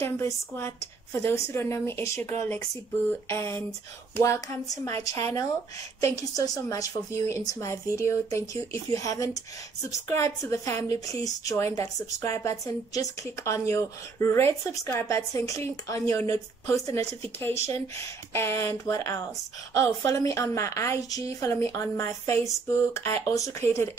Dembo Squad. For those who don't know me, it's your girl Lexi Boo, and welcome to my channel. Thank you so so much for viewing into my video. Thank you. If you haven't subscribed to the family, please join that subscribe button. Just click on your red subscribe button, click on your not- post a notification, and what else? Oh, follow me on my IG, follow me on my Facebook. I also created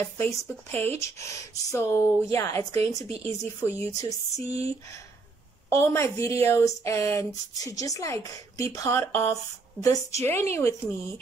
a Facebook page, so yeah, it's going to be easy for you to see all my videos and to just like be part of this journey with me.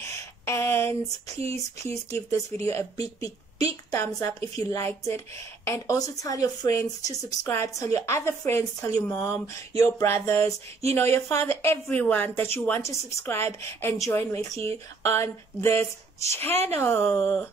And please please give this video a big big big thumbs up if you liked it. And also tell your friends to subscribe. Tell your other friends. Tell your mom your brothers you know your father everyone that you want to subscribe and join with you on this channel.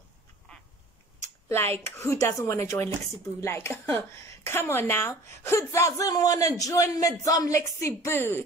Like who doesn't want to join Lexi Boo like Come on now. Who doesn't want to join Madam Lexi Boo?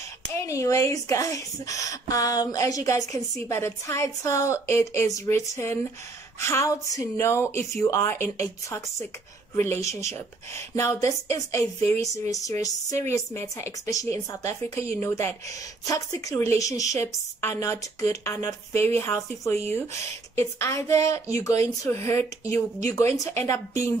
Anyways, guys, um, as you guys can see by the title, it is written How to Know If You Are in a Toxic relationship. Now, this is a very serious, serious, serious matter, especially in South Africa. You know that toxic relationships are not good, are not very healthy for you. It's either you're going to hurt you, you're going to end up being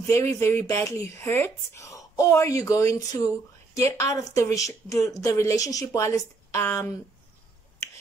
very, very badly hurt, or you're going to get out of the the, the relationship while it's um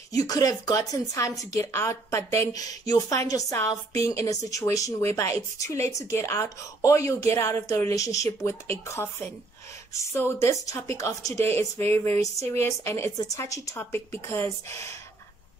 you could have gotten time to get out, but then you'll find yourself being in a situation whereby it's too late to get out, or you'll get out of the relationship with a coffin. So, this topic of today is very, very serious and it's a touchy topic because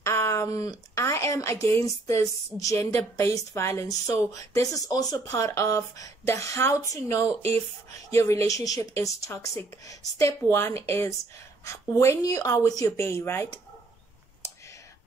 um, I am against this gender based violence. So, this is also part of the how to know if your relationship is toxic. Step one is when you are with your bae, right?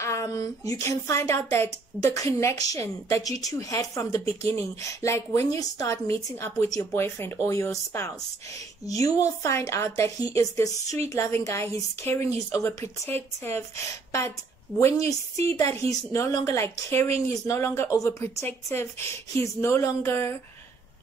Um, you can find out that the connection that you two had from the beginning, like when you start meeting up with your boyfriend or your spouse, you will find out that he is this sweet, loving guy. He's caring, he's overprotective, but when you see that he's no longer like caring, he's no longer overprotective, he's no longer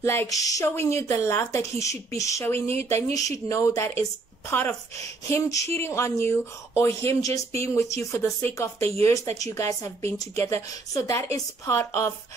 like showing you the love that he should be showing you, then you should know that is part of him cheating on you or him just being with you for the sake of the years that you guys have been together. So that is part of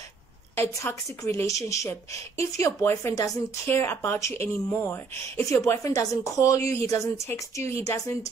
a toxic relationship. If your boyfriend doesn't care about you anymore, if your boyfriend doesn't call you, he doesn't text you, he doesn't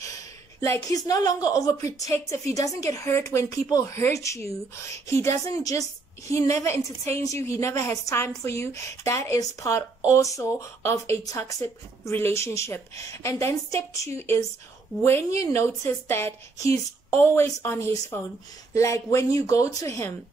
like he's no longer overprotective. He doesn't get hurt when people hurt you. He doesn't just he never entertains you. He never has time for you. That is part also of a toxic relationship. And then step two is when you notice that he's always on his phone. Like when you go to him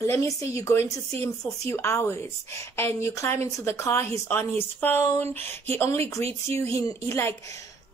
let me say you're going to see him for a few hours and you climb into the car he's on his phone. He only greets you. He, he like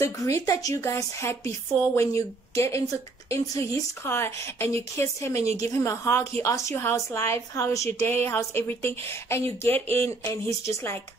the greet that you guys had before when you get into into his car and you kiss him and you give him a hug. He asks you how's life, how's your day, how's everything, and you get in and he's just like,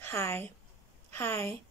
hi, hi.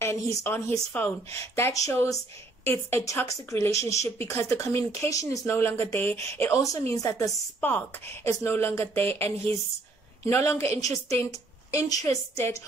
And he's on his phone. That shows it's a toxic relationship because the communication is no longer there. It also means that the spark is no longer there and he's no longer interested interested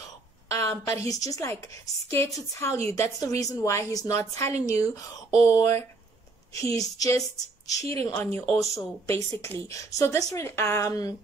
um, but he's just like scared to tell you. That's the reason why he's not telling you, or he's just cheating on you. Also, basically. So this um,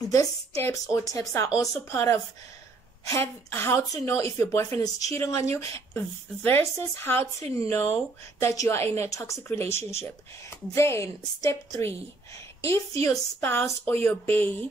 this steps or tips are also part of have how to know if your boyfriend is cheating on you versus how to know that you are in a toxic relationship. Then step three, if your spouse or your bae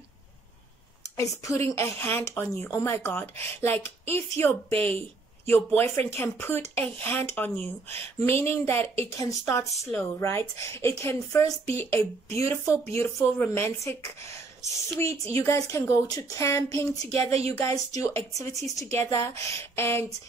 is putting a hand on you. Oh my God. Like if your bae, your boyfriend can put a hand on you, meaning that it can start slow, right? It can first be a beautiful, beautiful, romantic, sweet. You guys can go to camping together. You guys do activities together and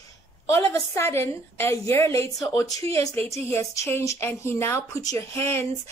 all of a sudden, a year later or two years later, he has changed and he now puts your hands,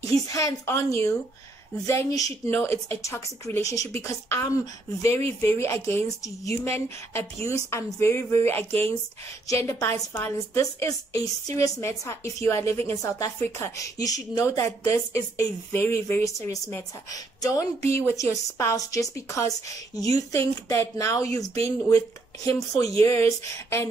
his hands on you then you should know it's a toxic relationship because I'm very, very against human abuse. I'm very, very against gender based violence. This is a serious matter if you are living in South Africa. You should know that this is a very, very serious matter. Don't be with your spouse just because you think that now you've been with him for years and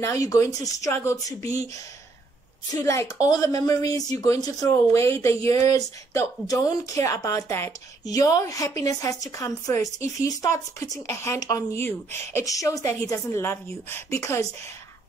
now you're going to struggle to be to like all the memories you're going to throw away the years that don't care about that. Your happiness has to come first. If he starts putting a hand on you it shows that he doesn't love you. Because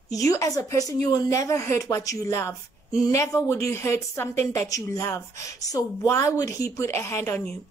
you as a person you will never hurt what you love. Never would you hurt something that you love. So why would he put a hand on you?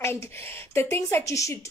And the things that you should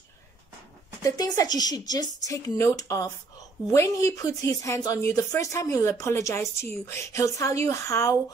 the things that you should just take note of when he puts his hands on you, the first time he'll apologize to you, he'll tell you how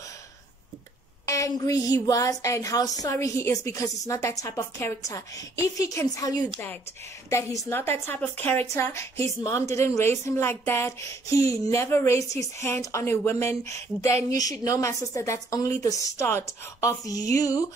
angry he was and how sorry he is because he's not that type of character. If he can tell you that, that he's not that type of character, his mom didn't raise him like that, he never raised his hand on a woman, then you should know, my sister, that's only the start of you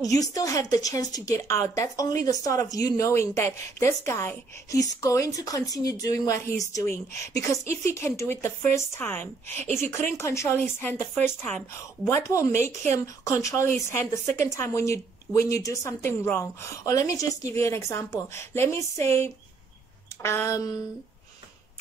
you still have the chance to get out. That's only the start of you knowing that this guy, he's going to continue doing what he's doing. Because if he can do it the first time, if he couldn't control his hand the first time, what will make him control his hand the second time when you when you do something wrong? Or let me just give you an example. Let me say um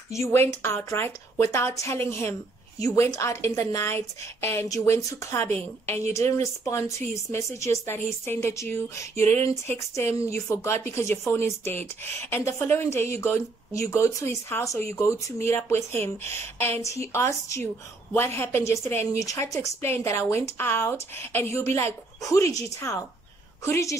you went out, right? Without telling him you went out in the night and you went to clubbing and you didn't respond to his messages that he sent at you. You didn't text him. You forgot because your phone is dead. And the following day you go you go to his house or you go to meet up with him. And he asked you what happened yesterday and you try to explain that I went out and he'll be like who did you tell? Who did you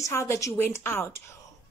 tell that you went out?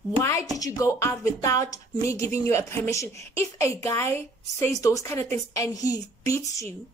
Why did you go out without me giving you a permission? If a guy says those kind of things and he beats you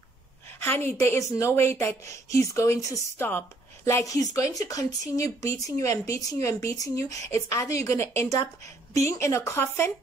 honey, there is no way that he's going to stop. Like he's going to continue beating you and beating you and beating you. It's either you're going to end up being in a coffin,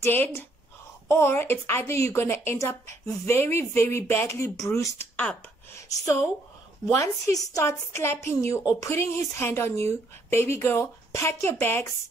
dead, or it's either you're going to end up very, very badly bruised up. So once he starts slapping you or putting his hand on you, baby girl, pack your bags,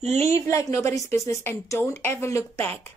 leave like nobody's business, and don't ever look back.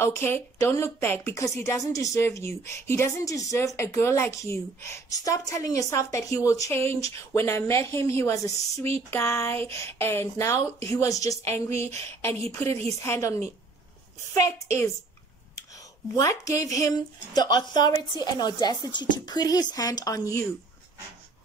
Okay? Don't look back because he doesn't deserve you. He doesn't deserve a girl like you. Stop telling yourself that he will change. When I met him, he was a sweet guy and now he was just angry and he put his hand on me. Fact is, what gave him the authority and audacity to put his hand on you?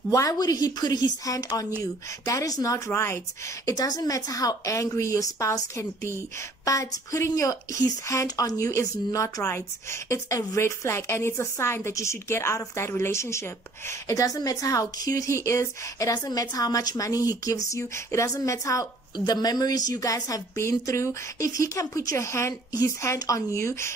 Why would he put his hand on you? That is not right. It doesn't matter how angry your spouse can be, but putting your his hand on you is not right. It's a red flag and it's a sign that you should get out of that relationship. It doesn't matter how cute he is. It doesn't matter how much money he gives you. It doesn't matter how the memories you guys have been through. If he can put your hand his hand on you,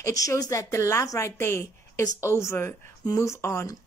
it shows that the love right there is over. Move on.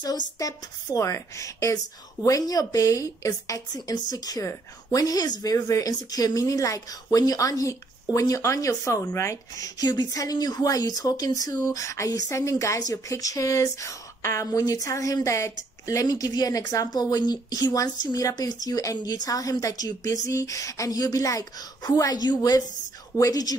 So step four is when your bae is acting insecure. When he is very, very insecure, meaning like when you're on he when you're on your phone, right? He'll be telling you who are you talking to? Are you sending guys your pictures? Um, when you tell him that let me give you an example when you, he wants to meet up with you and you tell him that you're busy and he'll be like who are you with where did you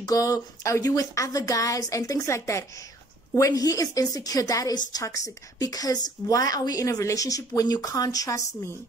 go are you with other guys and things like that when he is insecure, that is toxic. Because why are we in a relationship when you can't trust me?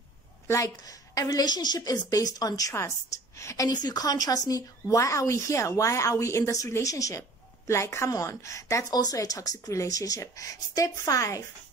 Like, a relationship is based on trust. And if you can't trust me, why are we here? Why are we in this relationship? Like, come on. That's also a toxic relationship. Step five.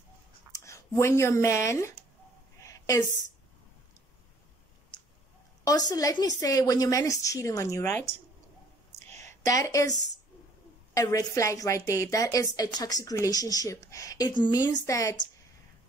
When your man is also let me say when your man is cheating on you right that is a red flag right there. That is a toxic relationship. It means that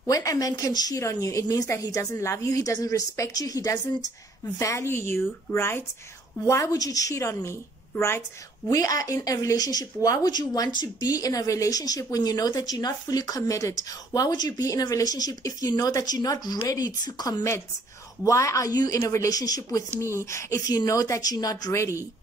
when a man can cheat on you, it means that he doesn't love you, he doesn't respect you, he doesn't value you, right? Why would you cheat on me? Right? We are in a relationship. Why would you want to be in a relationship when you know that you're not fully committed? Why would you be in a relationship if you know that you're not ready to commit? Why are you in a relationship with me if you know that you're not ready?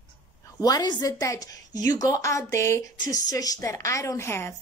What is it that you go out there to search that I don't have?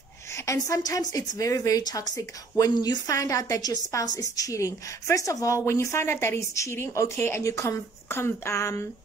And sometimes it's very, very toxic when you find out that your spouse is cheating. First of all, when you find out that he's cheating, okay, and you come, come, um,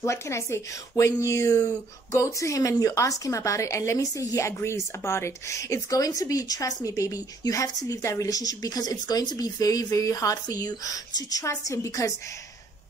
what can I say? When you go to him and you ask him about it, and let me say he agrees about it, it's going to be, trust me, baby, you have to leave that relationship because it's going to be very, very hard for you to trust him because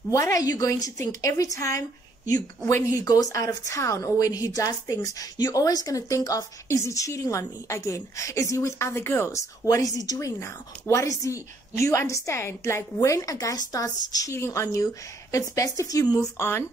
what are you going to think every time you when he goes out of town or when he does things you're always going to think of is he cheating on me again? Is he with other girls? What is he doing now? What is he you understand like when a guy starts cheating on you it's best if you move on.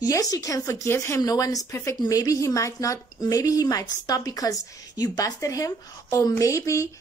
Yes you can forgive him. No one is perfect. Maybe he might not maybe he might stop because you busted him or maybe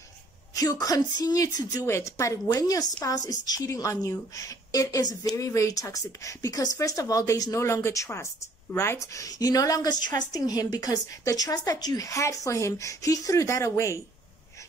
he'll continue to do it. But when your spouse is cheating on you it is very very toxic because first of all there's no longer trust right? You're no longer trusting him because the trust that you had for him he threw that away.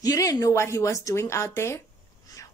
You didn't know what he was doing out there.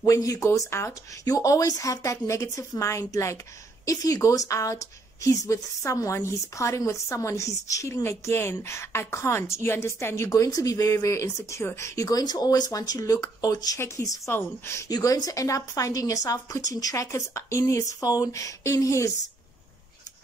When he goes out you always have that negative mind like if he goes out he's with someone, he's parting with someone, he's cheating again. I can't. You understand? You're going to be very, very insecure. You're going to always want to look or check his phone. You're going to end up finding yourself putting trackers in his phone, in his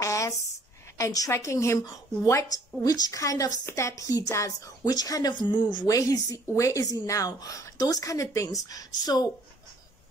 ass and tracking him what which kind of step he does which kind of move where he's where is he now those kind of things so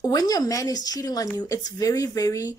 when your man is cheating on you it's very very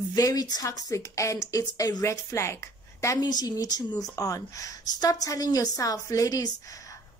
very toxic and it's a red flag. That means you need to move on. Stop telling yourself, ladies,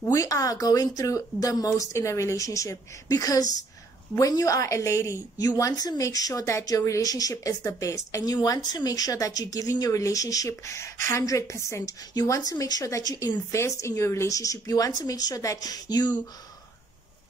we are going through the most in a relationship because when you are a lady, you want to make sure that your relationship is the best and you want to make sure that you're giving your relationship 100%. You want to make sure that you invest in your relationship. You want to make sure that you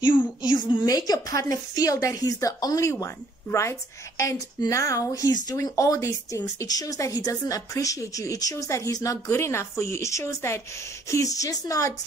you you make your partner feel that he's the only one right? And now he's doing all these things. It shows that he doesn't appreciate you. It shows that he's not good enough for you. It shows that he's just not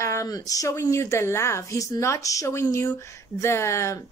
um showing you the love. He's not showing you the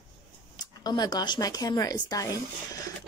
oh my gosh my camera is dying.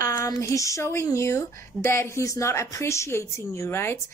Um he's showing you that he's not appreciating you right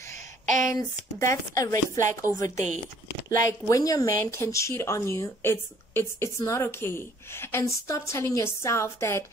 and that's a red flag over there. Like when your man can cheat on you it's it's it's not okay. And stop telling yourself that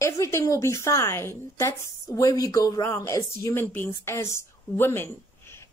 everything will be fine. That's where we go wrong as human beings as women.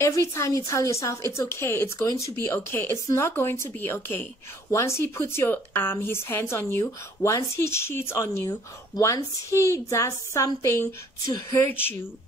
Every time you tell yourself it's okay it's going to be okay it's not going to be okay. Once he puts your um his hands on you once he cheats on you once he does something to hurt you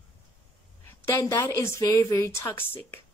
then that is very, very toxic.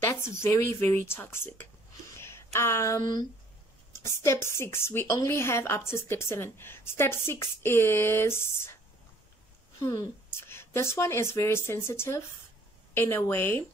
That's very, very toxic. Um, step six, we only have up to step seven. Step six is, hmm, this one is very sensitive in a way,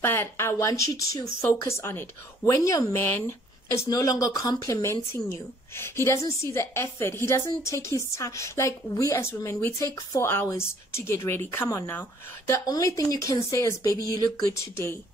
but I want you to focus on it. When your man is no longer complimenting you. He doesn't see the effort. He doesn't take his time. Like we as women, we take four hours to get ready. Come on now. The only thing you can say is, baby, you look good today.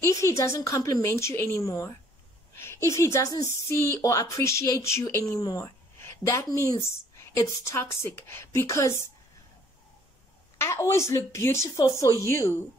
If he doesn't compliment you anymore, if he doesn't see or appreciate you anymore, that means it's toxic because I always look beautiful for you.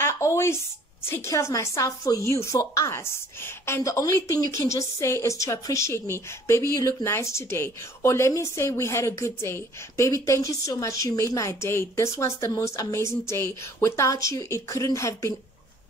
I always take care of myself for you, for us. And the only thing you can just say is to appreciate me. Baby, you look nice today. Or let me say we had a good day. Baby, thank you so much. You made my day. This was the most amazing day. Without you, it couldn't have been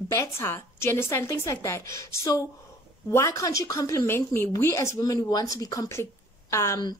better. Do you understand? Things like that. So why can't you compliment me? We as women we want to be complete um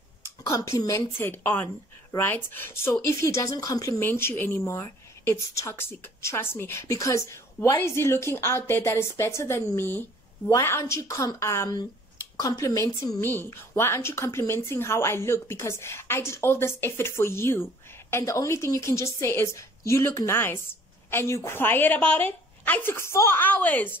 complimented on, right? So if he doesn't compliment you anymore, it's toxic. Trust me. Because what is he looking out there that is better than me? Why aren't you com um complimenting me? Why aren't you complimenting how I look? Because I did all this effort for you. And the only thing you can just say is, you look nice. And you quiet about it? I took four hours,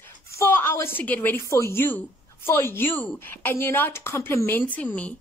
four hours to get ready for you, for you. And you're not complimenting me.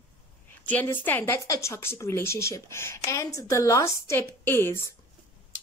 Do you understand? That's a toxic relationship. And the last step is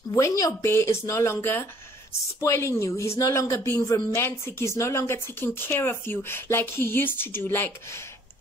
when your bae is no longer spoiling you. He's no longer being romantic. He's no longer taking care of you like he used to do. Like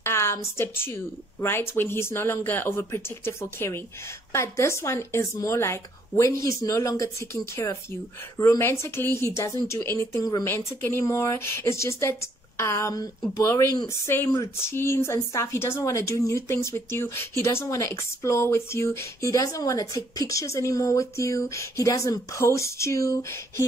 um step two, right? When he's no longer overprotective or caring. But this one is more like when he's no longer taking care of you. Romantically, he doesn't do anything romantic anymore. It's just that um, boring, same routines and stuff. He doesn't want to do new things with you. He doesn't want to explore with you. He doesn't want to take pictures anymore with you. He doesn't post you. He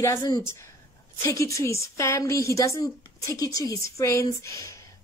doesn't take you to his family. He doesn't take you to his friends.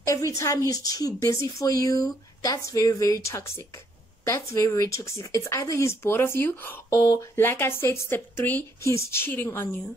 Every time he's too busy for you, that's very, very toxic. That's very, very toxic. It's either he's bored of you or, like I said, step three, he's cheating on you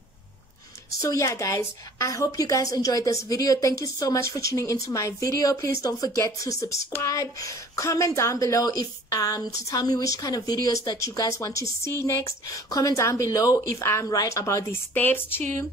so yeah guys i hope you guys enjoyed this video. Thank you so much for tuning into my video. Please don't forget to subscribe. Comment down below if um to tell me which kind of videos that you guys want to see next. Comment down below if i'm right about these steps too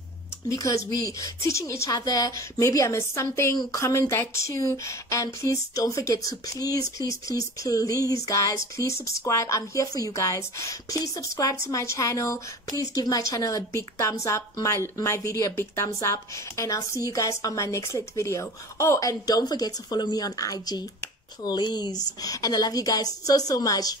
because we teaching each other. Maybe i missed something comment that too. And please don't forget to please please please please guys please subscribe. I'm here for you guys. Please subscribe to my channel. Please give my channel a big thumbs up my my video a big thumbs up. And i'll see you guys on my next lit video. Oh and don't forget to follow me on ig please. And i love you guys so so much.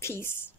Peace